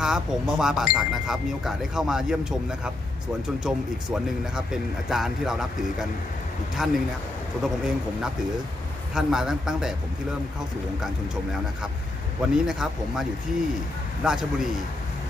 ครับผมมาวาป่าศักนะครับ มีโอกาสได้เข้ามาเยี่ยมชมนะครับสวนชนชมอีกสวนหนึ่งนะครับ เป็นอาจารย์ที่เรานับถือกันอีกท่านหนึ่งนะครับส่วนตัวผมเองผมนับถือท่านมาตั้งตั้งแต่ผมที่เริ่มเข้าสู่วงการชนชมแล้วนะครับ วันนี้นะครับผมมาอยู่ที่ราชบุรี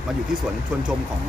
มาอยู่ที่สวนชวนชมของ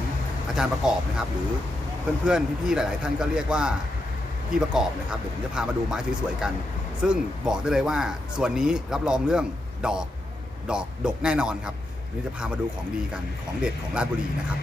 อาจารย์ประกอบนะครับ หรือเพื่อนๆพี่ๆหลาย ๆ ท่านก็เรียกว่าพี่ประกอบนะครับเดี๋ยวผมจะพามาดูไม้สวยๆกัน ซึ่งบอกได้เลยว่าส่วนนี้รับรองเรื่องดอกดอกดกแน่นอนครับ วันนี้จะพามาดูของดีกันของเด็ดของราชบุรีนะครับ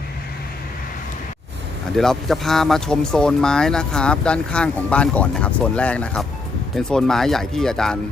อะเดี๋ยวเราจะพามาชมโซนไม้นะครับ ด้านข้างของบ้านก่อนนะครับ โซนแรกนะครับ เป็นโซนไม้ใหญ่ที่อาจารย์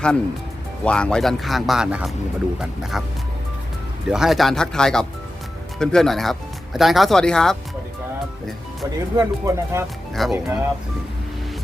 ท่านวางไว้ด้านข้างบ้านนะครับนี่มาดูกันนะครับ เดี๋ยวให้อาจารย์ทักทายกับเพื่อนๆหน่อยนะครับ อาจารย์ครับสวัสดีครับ สวัสดีครับสวัสดีเพื่อนๆทุกคนนะครับนะครับผมสวัสดีครับ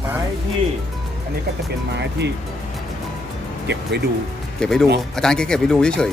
ไม้ที่อันนี้ก็จะเป็นไม้ที่ เก็บไว้ดู เก็บไว้ดูอาจารย์เก็บไว้ดูเฉย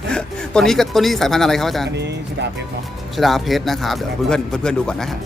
ๆต้นนี้ก็ต้นนี้สายพันธุ์อะไรครับอาจารอัย์นนี้ชดาเพชรเนาะชดาเพชรนะครับ เดี๋ยวเพื่อนๆเพื่อนๆดูก่อนนะฮะ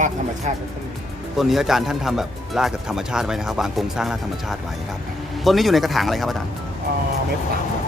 รากธรรมชาติของต้นนี้ต้นนี้อาจารย์ท่านทำแบบรากกับธรรมชาติไว้นะครับวางโครงสร้างรากธรรมชาติไว้ครับต้นนี้อยู่ในกระถางอะไรครับอาจารย์อ่าเม็ดสามครับ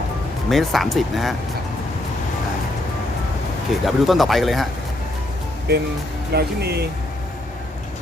เมตรสามสิบนะฮะอ่าโอเคเดี๋ยวไปดูต้นต่อไปกันเลยฮะเป็นราชินี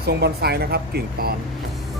ทรงบอนไซนะครับกิ่งตอน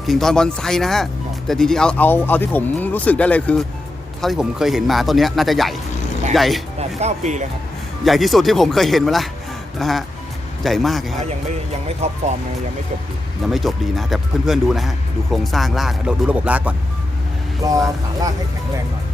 กิ่งทอนบอนไซนะฮะแต่จริงๆเอาเอาเอาที่ผมรู้สึกได้เลยคือ เท่าที่ผมเคยเห็นมาต้นเนี้ยน่าจะใหญ่ ใหญ่แปดเก้าปีเลยครับใหญ่ที่สุดที่ผมเคยเห็นมาแล้วนะฮะใหญ่มากเลยคถ้ารับยังไม่ยังไม่ท็อปฟอร์มนะยังไม่จบดียังไม่จบดีนะ แต่เพื่อนๆดูนะฮะดูโครงสร้างรากดูดูระบบรากก่อนรอฐานรากให้แข็งแรงหน่อย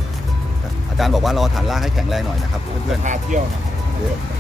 อาจารย์บอกว่ารอฐานรากให้แข็งแรงหน่อยนะครับเพื่อนพาเที่ยวนะ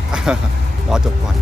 ๆรอจบก่อน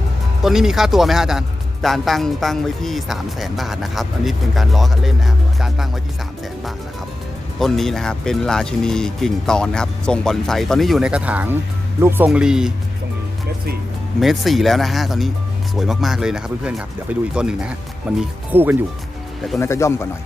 ต้นนี้มีค่าตัวไหมฮะอาจารย์อาจารย์ตั้งตั้งไว้ที่ 3 0 0แสนบาทนะครับ อันนี้เป็นการล้อกันเล่นนะครับอาจารย์ตั้งไว้ที่ 3 0 0แสนบาทนะครับ ต้นนี้นะครับเป็นราชินีกิ่งตอนนะครับทรงบอนไซตอนนี้อยู่ในกระถางรูปทรงรีตรงนี้เม็ดสี่เมตรสี่แล้วนะฮะตอนนี้สวยมากๆเลยนะครับเพื่อนๆครับเดี๋ยวไปดูอีกต้นหนึ่งนะฮะมันมีคู่กันอยู่ แต่ต้นนั้นจะย่อมกว่าหน่อย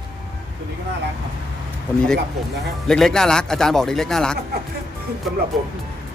ตัวนี้ก็น่ารักครับต้นนี้เล็กสำหรับผมนะฮะเล็กๆน่ารักอาจารย์บอกเล็กๆน่ารัก สำหรับผม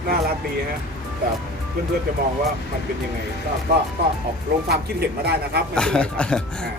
น่ารักดีฮะแต่เพื่อนๆจะมองว่ามันเป็นยังไง ก็ก็ก็ออกลงความคิดเห็นมาได้นะครับไม่เป็นไรครับอ่า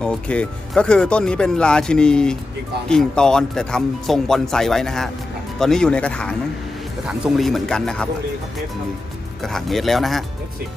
โอเค ก็คือต้นนี้เป็นราชินีกิ่งตอนกิ่งตอนแต่ทำทรงบอนไซไว้นะฮะครับตอนนี้อยู่ในกระถางนะกระถางทรงรีเหมือนกันนะครับตรงนี้ครับเพชรครับมีกระถางเมตรแล้วนะฮะเพชรสิบ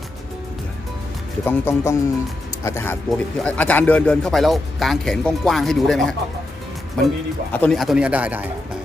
เดี๋ยวต้องต้องต้องอาจจะหาตัวเปรียบเทียบอาอาจารย์เดินเดินเข้าไปแล้วกางแขนกว้างๆให้ดูได้ไหมฮะ มัตัวนนี้ดีกว่า อะตัวนี้อะตัวนี้ได้ได้ได้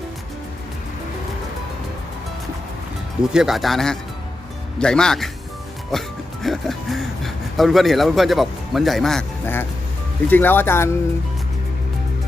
ดูเทียบกับอาจารย์นะฮะ ใหญ่มาก ถ้าเพื่อนๆเห็นแล้วเพื่อนๆจะบอกมันใหญ่มากนะฮะ จริงๆ แล้วอาจารย์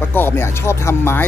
ประกอบเนี่ยชอบทำไม้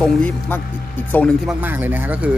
ทรงนี้มากอีกอีกทรงหนึ่งที่มาก ๆ เลยนะฮะก็คือ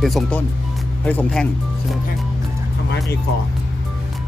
เป็นทรงต้นเฮ้ยทรงแท่งทรงแท่งถ้าไม้มีคอ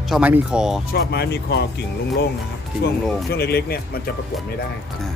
ชอบไม้มีคอ ชอบไม้มีคอกิ่งโล่งๆนะครับกิ่งช่วงโล่งๆช่วงเล็กๆเนี่ยมันจะประกวดไม่ได้ครับอ่า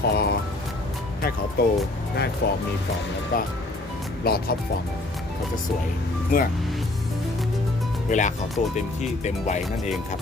คอให้เขาโตได้ฟอร์มมีฟอร์มแล้วก็รอท็อปฟอร์มเขาจะสวยเมื่อ เวลาเขาโตเต็มที่เต็มวัยนั่นเองครับ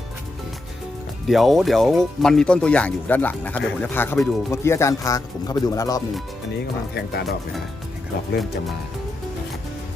เดี๋ยวเดี๋ยวมันมีต้นตัวอย่างอยู่ด้านหลังนะครับเดี๋ยวผมจะพาเข้าไปดูเมื่อกี้อาจารย์พาผมเข้าไปดูมาแล้วรอบหนึง อันนี้กำลังแทงตาดอกนะฮะดอกเริ่มจะมา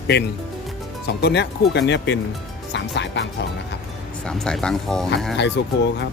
เป็นสองต้นเนี้ยคู่กันเนี้ยเป็นสามสายปางทองนะครับสามสายปางทองนะฮะไทโซโคครับ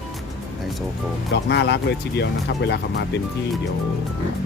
ไดโซโคดอกน่ารักเลยทีเดียวนะครับ เวลาเขามาเต็มที่เดี๋ยว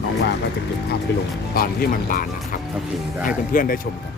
น้องว่าก็จะเก็บภาพไปลงตอนที่มันบานนะครับโอเคได้ให้เพื่อนๆได้ชมกัน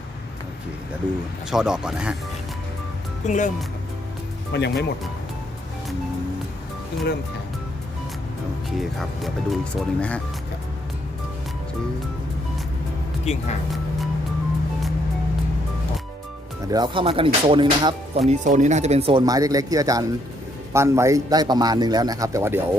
โอเคเดี๋ยวดูช่อดอกก่อนนะฮะเพิ่งเริ่มครับมันยังไม่หมดอืม เพิ่งเริ่มแทงโอเคครับ เดี๋ยวไปดูอีกโซนหนึ่งนะฮะครับชื่อกิ่งห่างเดี๋ยวเราเข้ามากันอีกโซนหนึ่งนะครับ ตอนนี้โซนนี้น่าจะเป็นโซนไม้เล็ก ๆ ที่อาจารย์ปั้นไว้ได้ประมาณหนึงแล้วนะครับ แต่ว่าเดี๋ยว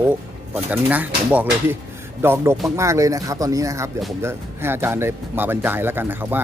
ก่อนจากนี้นะ ผมบอกเลยที่ดอกดกมากๆเลยนะครับ ตอนนี้นะครับ เดี๋ยวผมจะให้อาจารย์ได้มาบรรยายแล้วกันนะครับว่า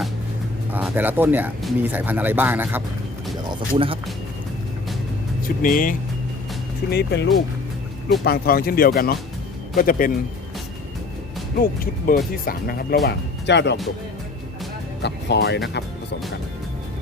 อ่าแต่ละต้นเนี่ยมีสายพันธุ์อะไรบ้างนะครับ เดี๋ยวรอสักครู่นะครับ ชุดนี้ ชุดนี้เป็นลูกลูกปางทองเช่นเดียวกันเนาะก็จะเป็นลูกชุดเบอร์ที่สามนะครับ ระหว่างเจ้าดอกดกกับพลอยนะครับ ผสมกัน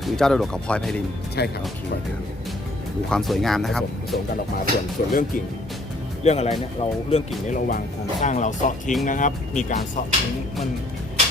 คือเจ้าดอกดกกับพลอยไพลินใช่ครับโอเคพลอยเป็นดูความสวยงามผนะครับสมผสมกันออกมาส่วนส่วนเรื่องกิ่ง เรื่องอะไรเนี่ยเราเรื่องกิ่งนี้เราวางโครงสร้างเราเซาะทิ้งนะครับ มีการเซาะทิ้งมัน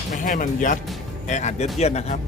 ไม่ให้มันยัดแออัดยัดเยียดนะครับ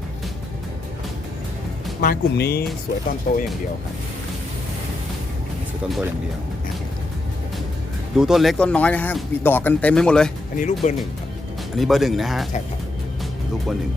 ไม้กลุ่มนี้สวยตอนโตอย่างเดียวครับ สวยต้นตัวอย่างเดียว ดูต้นเล็กต้นน้อยนะฮะมีดอกกันเต็มไปหมดเลย อันนี้ลูกเบอร์หนึ่งครับอันนี้เบอร์หนึ่งนะฮะใช่ครับ ลูกเบอร์หนึ่ง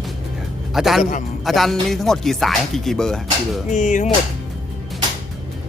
อาจารย์ก็ะทำ อาจารย์มีทั้งหมดกี่สายกี่กี่เบอร์ฮะกี่เบอร์มีทั้งหมด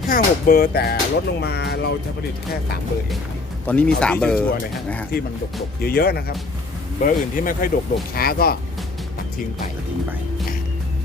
ห้าหกเบอร์ แต่ลดลงมาเราจะผลิตแค่สามเบอร์เองครับตอนนี้มีสามที่เบอร์ชัวๆเลยฮะนะฮะที่มันดกๆเยอะๆนะครับ เบอร์อื่นที่ไม่ค่อยดกๆช้าก็ตัดทิ้งไป ทิ้งไป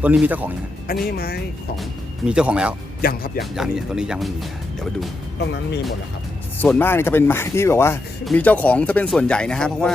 ต้นนี้มีเจ้าของยังฮะอันนี้ไม้ของ มีเจ้าของแล้ว ยังครับยังยังนี่ต้นนี้ยังไม่มีนะเดี๋ยวไปดู ตรงนั้นมีหมดแล้วครับ ส่วนมากเนี่ยจะเป็นไม้ที่แบบว่า มีเจ้าของจะเป็นส่วนใหญ่นะฮะเพราะว่า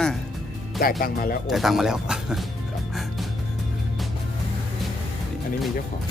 จ่ายตังค์มาแล้วโอนจ่ายตังค์มาแล้ว อันนี้มีเจ้าของ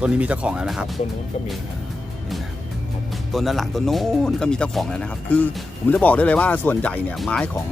ต้นนี้มีเจ้าของแล้วนะครับต้นนู้นก็มีครับนี่นะครับต้นด้านหลังต้นโน้นก็มีเจ้าของแล้วนะครับ คือผมจะบอกได้เลยว่าส่วนใหญ่เนี่ยไม้ของ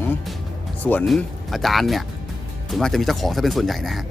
สวนอาจารย์เนี่ยส่วนมากจะมีเจ้าของถ้าเป็นส่วนใหญ่นะฮะ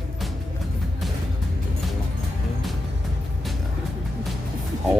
โอ้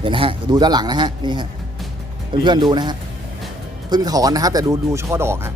เห็นนะฮะดูด้านหลังนะฮะนี่ฮะเพื่อนๆดูนะฮะเพิ่งถอนนะครับ แต่ดูดูช่อดอกฮะ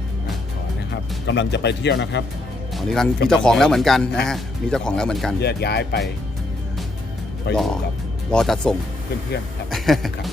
นะครับกำลังจะไปเที่ยวนะครับอันนี้กำลังมีเจ้าของแล้วเหมือนกันนะฮะมีเจ้าของแล้วเหมือนกันแยกย้ายไปไปอยู่กับรอจัดส่งเพื่อนๆครับครับ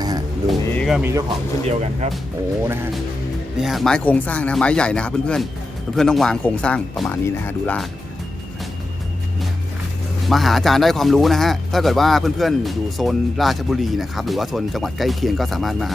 นะฮะดูอันนี้ก็มีเจ้าของเช่นเดียวกันครับ โอ้นะฮะนี่ฮะไม้โครงสร้างนะไม้ใหญ่นะครับเพื่อนๆเพื่อนๆต้องวางโครงสร้างประมาณนี้นะฮะดูรากเนี่ย มาหาอาจารย์ได้ความรู้นะฮะ ถ้าเกิดว่าเพื่อนๆ อยู่โซนราชบุรีนะครับ หรือว่าโซนจังหวัดใกล้เคียงก็สามารถมา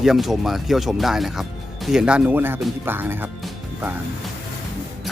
เยี่ยมชมมาเที่ยวชมได้นะครับ ที่เห็นด้านนู้นนะครับเป็นพี่ปรางนะครับพี่ปราง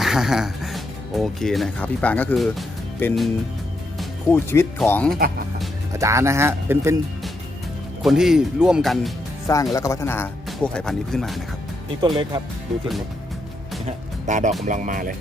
อ่าโอเคนะครับพี่ปรางก็คือเป็นคู่ชีวิตของอาจารย์นะฮะเป็นเป็นคนที่ร่วมกันสร้างแล้วก็พัฒนาพวกสายพันธุ์นี้ขึ้นมานะครับนี่ต้นเล็กครับ ดูต้นเล็กนะฮะตาดอกกำลังมาเลย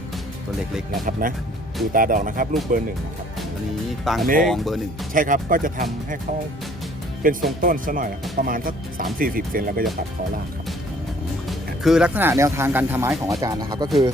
ตัวเล็กนะครับนะ ดูตาดอกนะครับ ลูกเบอร์หนึ่งนะครับๆอั นนี้ปรางอันทนี้องเบอร์หนึ่งใช่ครับก็จะทำให้เขาเป็นทรงต้นซะหน่อยนะครับประมาณสักสามสี่สิบเซนแล้วก็จะตัดคอรากครับ คือลักษณะแนวทางการทำไม้ของอาจารย์นะครับ ก็คือ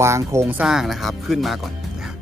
วางโครงสร้างนะครับขึ้นมาก่อนนะครับ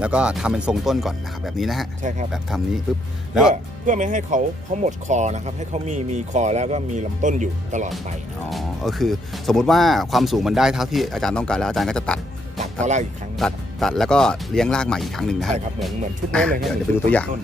แล้วก็ทำเป็นทรงต้นก่อนนะครับแบบนี้นะฮะใช่ครับ แบบทำนี้ปุ๊บแล้เพื่วอเพื่อไม่ให้เขาเขาหมดคอนะครับ ให้เขามีมีคอแล้วก็มีลำต้นอยู่ตลอดไปอ๋อก็คือ สมมุติว่าความสูงมันได้เท่าที่อาจารย์ต้องการแล้วอาจารย์ก็จะตัด ตัดคอรากอีกครั้งตัด ตัดแล้วก็เลี้ยงรากใหม่อีกครั้งหนึ่งนะใช่ฮะ ครับเหมือนเหมือนชุดนี้เลยครับเดี๋ยวไปดูตัวอย่าง ต้น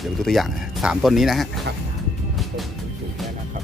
เดี๋ยวไปดูตัวอย่างนะฮะสามต้นนี้นะฮะต้นสูงๆเนี่ยนะครับ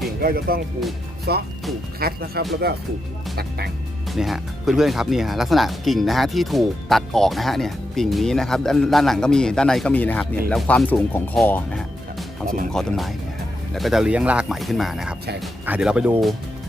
กิ่งก็จะต้องถูกเซาะถูกคัดนะครับ แล้วก็ถูกตัดแต่งนี่ฮะเพื่อนๆครับนี่ฮะลักษณะกิ่งนะฮะที่ถูกตัดออกนะฮะเนี่ยกิ่งนี้นะครับด้านด้านหลังก็มีด้านในก็มีนะครับเนี่ยแล้วความสูงของคอนะฮะความสูงของคอต้นไม้เนี่ยฮะแล้วก็จะเลี้ยงรากใหม่ขึ้นมานะครับใช่ครับอะเดี๋ยวเราไปดู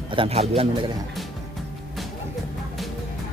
อาจารย์พาไปดูด้านนู้นเลยก็ได้ฮะเ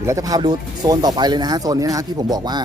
ดี๋ยวเราจะพาไปดูโซนต่อไปเลยนะฮะโซนนี้นะฮะที่ผมบอกว่า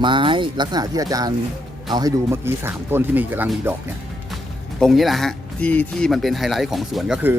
ไม้ลักษณะที่อาจารย์เอาให้ดูเมื่อกี้สามต้นที่มีกำลังมีดอกเนี่ย ตรงนี้แหละฮะที่ที่มันเป็นไฮไลท์ของสวนก็คือ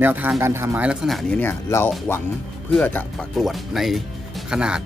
แนวทางการทำไม้ลักษณะนี้เนี่ยเราหวังเพื่อจะประกวดในขนาด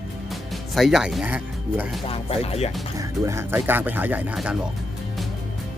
ไซส์ใหญ่นะฮะดูนะฮะกลางไปหาใหญ่อ่าดูนะฮะไซส์กลางไปหาใหญ่นะฮะอาจารย์บอก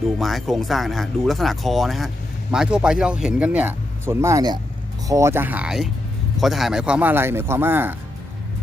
ดูไม้โครงสร้างนะฮะดูลักษณะคอนะฮะไม้ทั่วไปที่เราเห็นกันเนี่ยส่วนมากเนี่ยคอจะหาย คอจะหายหมายความว่าอะไรหมายความว่า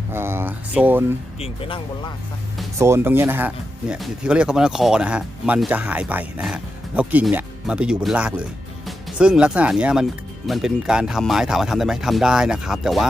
เอ่อโซนกิ่งไปนั่งบนรากซะโซนตรงเนี้ยนะฮะเนี่ยที่เขาเรียกเขาว่าคอนะฮะมันจะหายไปนะฮะแล้วกิ่งเนี่ยมันไปอยู่บนรากเลย ซึ่งลักษณะเนี้ยมันมันเป็นการทำไม้ถามว่าทำได้ไหมทำได้นะครับ แต่ว่า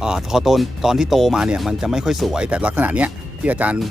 เอ่อพอตอนตอนที่โตมาเนี่ยมันจะไม่ค่อยสวย แต่ลักษณะเนี้ยที่อาจารย์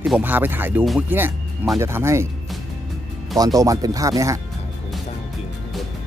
ที่ผมพาไปถ่ายดูเมื่อกี้เนี่ยมันจะทำให้ตอนโตมันเป็นภาพเนี้ยฮะ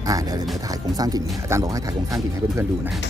อ่าเดี๋ยวเดี๋ยวถ่ายโครงสร้างกิ่งอาจารย์บอกให้ถ่ายโครงสร้างกิ่งให้เพื่อนๆดูนะฮะ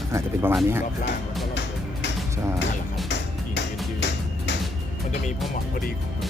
ลักษณะจะเป็นประมาณนี้ฮะรอบล่างแล้วก็รอบบนใช่นั่นแหละครับกิ่งยืนๆมันจะมีพอเหมาะพอดีของมัน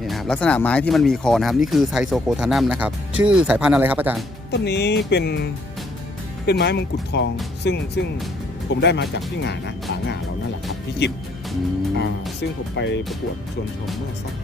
นี่นะครับลักษณะไม้ที่มันมีคอนะครับนี่คือไซโซโคทานัมนะครับ ชื่อสายพันธุ์อะไรครับอาจารย์ ต้นนี้เป็นเป็นไม้มงกุฎทอง ซึ่งซึ่งผมได้มาจากที่งานนะผางาเรานั่นแหละครับที่จิตรอืม อ่าซึ่งผมไปประกวดชวนชมเมื่อสัก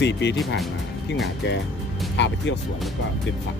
สี่ปีที่ผ่านมาที่งานแกพาไปเที่ยวสวนแล้วก็เด็ดฝัก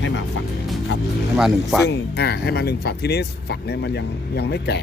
ให้มาฝักครับให้มาหนึ่งฝักซึ่งอ่าให้มาหนึ่งฝักที่นี้ฝักเนี่ยมันยังยังไม่แก่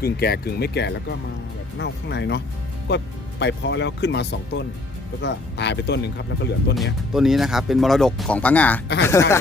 กึ่งแก่กึ่งไม่แก่แล้วก็มาแบบเน่าข้างในเนาะก็ไปเพาะแล้วขึ้นมาสองต้น แล้วก็ตายไปต้นหนึ่งครับแล้วก็เหลือต้นเนี้ย ต้นนี้นะครับเป็นมรดกของปังงาอ่าใช่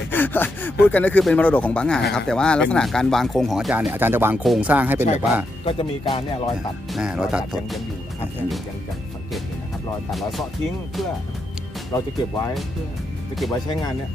พูดกันก็คือเป็นมรดกของปังงานะครับอ่าแต่ว่าลักษณะการวางโครงของอาจารย์เนี่ยอาจารย์จะวางโครงสร้างให้เป็นแบบว่า ใช่ครับก็จะมีการเนี่ยรอยตัดน่ารอยตัดสดยังยังอยู่นะครับยัยังงอยู่ยังยัง รับรอยตัดรอยเสาะทิ้งเพื่อเราจะเก็บไว้เพื่อจะเก็บไว้ใช้งานเนี่ย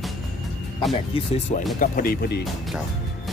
ตำแหน่งที่สวยๆแล้วก็พอดีพอดี ครับ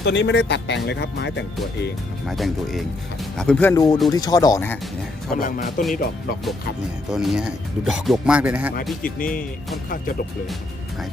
ตัวนี้ไม่ได้ตัดแต่งเลยครับ ไม้แต่งตัวเองครับไม้แต่งตัวเองอะเพื่อนๆดูดูที่ช่อดอกนะฮะเนี่ยช่อดกำอลักงมาต้นนี้ดอกดอกดกครับเนี่ยตัวนี้ฮะดูดอกดกมากเลยนะฮะไม้พิจิตรนี่ค่อนข้างจะดกเลยไม้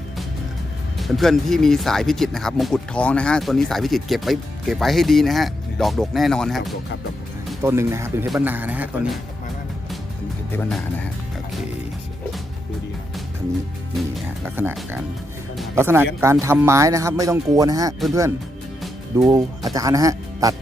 เพื่อนๆที่มีสายพิจิตรนะครับมงกุฎทองนะฮะตัวนี้สายพิจิตรเก็บไว้เก็บไว้ให้ดีนะฮะดอกดกแน่นอนนะดฮะอกดกครับดอกดกต้นหนึ่งนะฮะเป็นเพชรบรรณานะฮะต้นนี้มาแล้วนะ อันนี้เป็นเพชรบรรณานะฮะโอเคดูดีนะอันนี้นี่ฮะลักษณะการลักษณะการทำไม้นะครับ ไม่ต้องกลัวนะฮะเพื่อนๆ ดูอาจารย์นะฮะตัด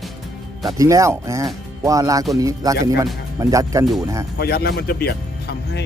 ตัดทิ้งแล้วนะฮะว่ารากตัวนี้รากตัวนี้มันมันยัดกันอยู่นะฮะพอยัดแล้วมันจะเบียดทำให้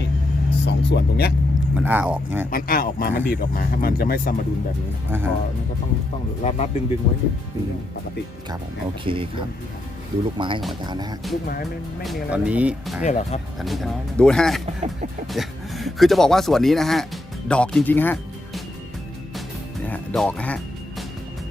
สองส่วนตรงเนี้ยมันอ้าออกใช่ไหมมันอ้าออกมา มันดีดออกมาครับมันจะไม่สมดุลแบบนี้นะครับอ่าฮะพอมันก็ต้องต้องรัดรัดดึงดึงไว้เป็นเรื่องปกติ ครับผมโอเคครับ ดูลูกไม้ของอาจารย์นะฮะ ลูกไม้ไม่ไม่มีอะไรตอนนี้อะเนี่ยเหรอครับอันนี้ลูกไม้เนี่ยดูนะฮะเดี๋ยวคือจะบอกว่าส่วนนี้นะฮะ ดอกจริงๆฮะเนี่ยฮะดอกนะฮะ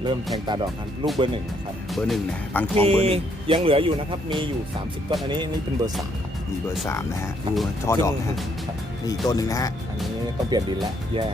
เริ่มแทงตาดอกครับลูกเบอร์หนึ่งนะครับเบอร์หนึ่งนะฮะปังทองมีเบอร์หนึ่งยังเหลืออยู่นะครับ มีอยู่ 30 ต้นอันนี้นี่เป็นเบอร์สามครับมีเบอร์สามนะฮะดูช่อดอกนะฮะครับนี่อีกต้นหนึ่งนะฮะ อันนี้ต้องเปลี่ยนดินละแย่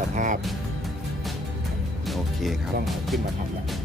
สภาพโอเคครับ ต้องเอาขึ้นมาทำแล้วนี่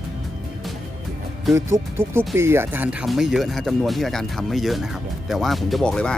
คือทุกทุกทุกปีอาจารย์ทำไม่เยอะนะฮะจำนวนที่อาจารย์ทำไม่เยอะนะครับ แต่ว่าผมจะบอกเลยว่า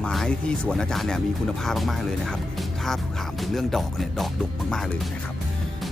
ไม้ที่สวนอาจารย์เนี่ยมีคุณภาพมากๆเลยนะครับ ถ้าถามถึงเรื่องดอกเนี่ยดอกดกมากๆเลยนะครับ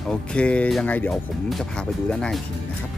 โอเคยังไงเดี๋ยวผมจะพาไปดูด้านหน้าอีกทีนะครับ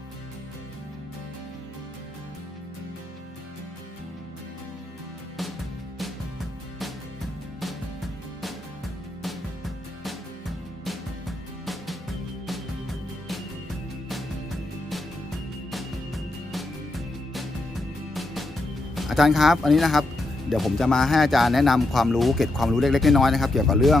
อาจารย์ครับ อันนี้นะครับ เดี๋ยวผมจะมาให้อาจารย์แนะนำความรู้เก็บความรู้เล็กๆน้อยๆนะครับ เกี่ยวกับเรื่อง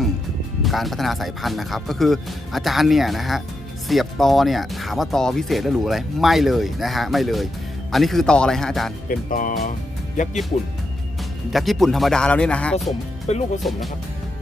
การพัฒนาสายพันธุ์นะครับ ก็คืออาจารย์เนี่ยนะฮะเสียบตอเนี่ยถามว่าตอพิเศษแล้วหรูอะไรไม่เลยนะฮะไม่เลย อันนี้คือตออะไรฮะอาจารย์ เป็นตอยักษ์ญี่ปุ่นจากญี่ปุ่นธรรมดาแล้วเนี่ยนะฮะผสมเป็นลูกผสมนะครับ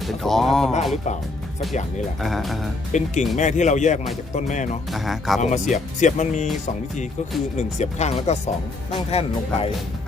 เป็นผอ๋สอมมาหรือเปล่า สักอย่างนี่แหละ อ่าฮะอ่าฮะเป็นกิ่งแม่ที่เราแยกมาจากต้นแม่เนาะอ่าฮะครับผเอามาเสียบเสียบมันมี 2 วิธีก็คือ 1 เสียบข้างแล้วก็ 2 นั่งแท่นลงไป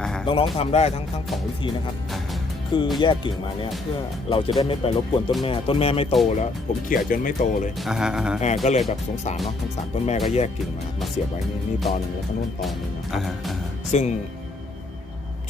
อ่าฮะน้องๆทำได้ทั้งทั้งสองวิธีนะครับ อ่าฮะคือแยกกิ่งมาเนี่ยเพื่อเราจะได้ไม่ไปรบกวนต้นแม่ ต้นแม่ไม่โตแล้ว ผมเขี่ยจนไม่โตเลยอ่าฮะอ่าฮะอ่าก็เลยแบบสงสารเนาะสงสารต้นแม่ก็แยกกิ่งมามาเสียบไว้นี่นี่ตอนหนึงแล้วก็นู่นตอนหนึงนะ อ่าฮะอ่าฮะซึ่ง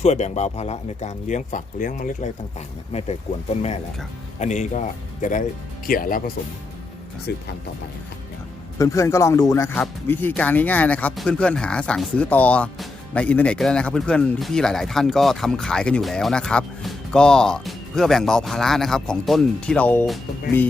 ช่วยแบ่งเบาภาระในการเลี้ยงฝักเลี้ยงเมล็ดอะไรต่างๆเนี่ยไม่ไปกวนต้นแม่แล้ว ครับ อันนี้ก็จะได้เขี่ยแล้วผสมสืบพันธุ์ต่อไปครับเพื่อนๆก็ลองดูนะครับ วิธีการง่ายๆนะครับ เพื่อนๆหาสั่งซื้อต่อในอินเทอร์เน็ตก็ได้นะครับ เพื่อนๆพี่ๆหลาย ๆ ท่านก็ทำขายกันอยู่แล้วนะครับ ก็เพื่อแบ่งเบาภาระนะครับของต้นที่เรามี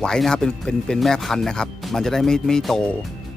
ไว้นะครับเป็นเป็นเป็นแม่พันธุ์นะครับ มันจะได้ไม่ไม่โต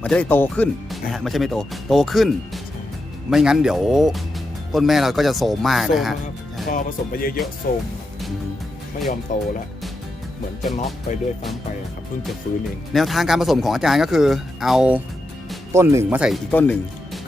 มันจะได้โตขึ้นนะฮะไม่ใช่ไม่โตโตขึ้น ไม่งั้นเดี๋ยวต้นแม่เราก็จะโทรมมากโซมนะฮะนะครับใช่พอผสมไปเยอะๆโซมอืม ไม่ยอมโตแล้ว เหมือนจะน็อกไปด้วยซ้ำไปครับเพิ่งจะฟื้นเอง แนวทางการผสมของอาจารย์ก็คือ เอาต้นหนึ่งมาใส่อีกต้นหนึ่ง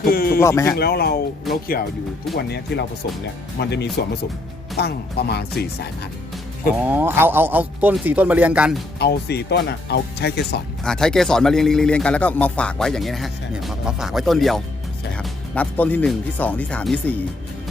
ทุกทุกรอบไหมจฮะ ริงๆแล้วเราเราเขี่ยอยู่ทุกวันนี้ที่เราผสมเนี่ยมันจะมีส่วนผสมตั้งประมาณ 4 สายพันธุ์ อ๋อ เอาเอาเอาต้นสี่ต้นมาเรียงกัน เอา 4 ต้นอะเอาใช้เกสร อ่าใช้เกสรมาเรียงเรียงเรียงเรียงกันแล้วก็มาฝากไว้อย่างเงี้ยนะฮะใช่ เนี่ยมามาฝากไว้ต้นเดียวใช่นะครับนับต้นที่หนึ่งที่สองที่สามที่สี่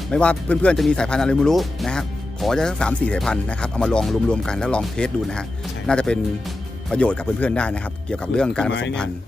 ไม่ว่าเพื่อนๆจะมีสายพันธุ์อะไรไม่รู้นะครับ ขอจะสักสามสี่สายพันธุ์นะครับเอามาลองรวมๆกันแล้วลองเทสดูนะฮะใช่ น่าจะเป็นประโยชน์กับเพื่อนๆได้นะครับ เกี่ยวกับเรื่องการผสมพันธุ์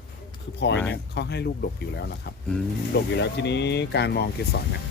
คือพลอยเนี่ยเขาให้ลูกดกอยู่แล้วนะครับ อืม ดกอยู่แล้วทีนี้การมองเกสรเนี่ย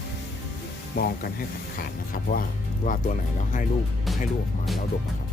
มองกันให้ขาดๆนะครับ ว่าว่าตัวไหนแล้วให้ลูกให้ลูกออกมาแล้วดกนะครับ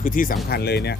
คือที่สำคัญเลยเนี่ย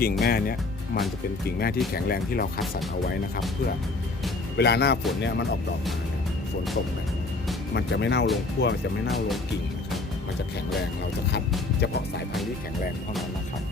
กิ่งแม่เนี่ยมันจะเป็นกิ่งแม่ที่แข็งแรงที่เราคัดสรรเอาไว้นะครับ เพื่อเวลาหน้าฝนเนี่ยมันออกดอกมาเนี่ยฝนตกเนี่ยมันจะไม่เน่าลงขั้วมันจะไม่เน่าลงกิ่งนะครับ มันจะแข็งแรงเราจะคัดเฉพาะสายพันธุ์ที่แข็งแรงเท่านั้นนะครับ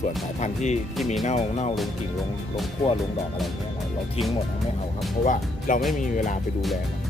ส่วนสายพันธุ์ที่ที่มีเน่าเน่าลงกิ่งลงลงขั้วลงดอกอะไรเนี่ยเราเราทิ้งหมดไม่เอาครับ เพราะว่าเราไม่มีเวลาไปดูแลมัน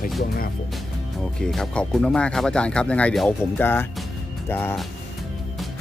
ในช่วงหน้าฝนโอเคครับขอบคุณมากๆครับอาจารย์ครับยังไงเดี๋ยวผมจะจะ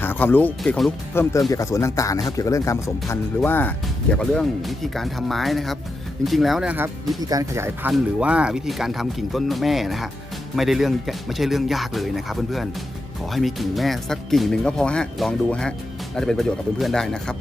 หาความรู้เกี่ยวกับความรู้เพิ่มเติมเกี่ยวกับสวนต่างๆนะครับ เกี่ยวกับเรื่องการผสมพันธุ์หรือว่าเกี่ยวกับเรื่องวิธีการทำไม้นะครับ จริงๆแล้วนะครับ วิธีการขยายพันธุ์หรือว่าวิธีการทำกิ่งต้นแม่นะฮะ ไม่ได้เรื่องไม่ใช่เรื่องยากเลยนะครับเพื่อนๆ ขอให้มีกิ่งแม่สักกิ่งหนึ่งก็พอฮะ ลองดูฮะ น่าจะเป็นประโยชน์กับเพื่อนๆได้นะครับ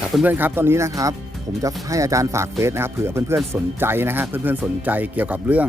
ครับเพื่อนๆครับ ตอนนี้นะครับ ผมจะให้อาจารย์ฝากเฟซนะครับ เผื่อเพื่อนๆสนใจนะฮะ เพื่อนๆสนใจเกี่ยวกับเรื่อง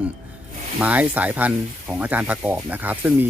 ไม้สายพันธุ์ของอาจารย์ประกอบนะครับ ซึ่งมี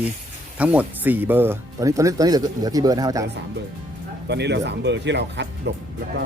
ทั้งหมด 4 เบอร์ ตอนนี้ตอนนี้ตอนนี้เหลือเหลือกี่เบอร์นะครับอาจารย์สามเบอร์ ตอนนี้เหลือสามเบอร์ที่เราคัดดกแล้วก็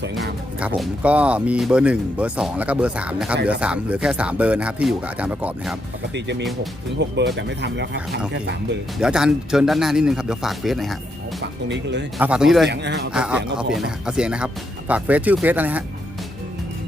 สวยงาม ครับผมก็มีเบอร์ 1 เบอร์ 2 แล้วก็เบอร์ 3 นะครับ ใช่เหลือครับ3เหลือแค่ 3 เบอร์นะครับที่อยู่กับอาจารย์ประกอบนะครับ ปกติจะมี6ถึง6เบอร์แต่ไม่ทำแล้วครับโอทำเคแค่สามเบอร์เดี๋ยวอาจารย์เชิญด้านหน้านิดนึงครับเดี๋ยวฝากเฟซหน่อยฮะเอาฝากตรงนี้กันเลยเอาฝากตรงนี้เลยสีงอะเอาอะแต่เอาเสียงก็เอาพอเสียงนะครับเอาเสียงนะครับฝากเฟซชื่อเฟซอะไรฮะ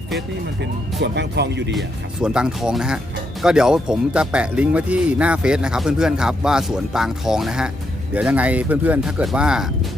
เฟสนี่มันเป็นส่วนตั้งทองอยู่ดีอะครับสวนปางทองนะฮะก็เดี๋ยวผมจะแปะลิงก์ไว้ที่หน้าเฟซนะครับเพื่อนๆครับว่าสวนปางทองนะฮะเดี๋ยวยังไงเพื่อนๆ ถ้าเกิดว่า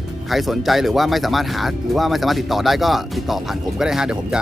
ใครสนใจหรือว่าไม่สามารถหา หรือว่าไม่สามารถติดต่อได้ก็ติดต่อผ่านผมก็ได้ฮะเดี๋ยวผมจะ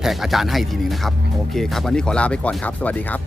แท็กอาจารย์ให้อีกทีหนึ่งนะครับ โอเคครับ วันนี้ขอลาไปก่อนครับ สวัสดีครับ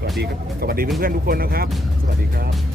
สวัสดีครับ สวัสดีเพื่อนๆทุกคนนะครับ สวัสดีครับ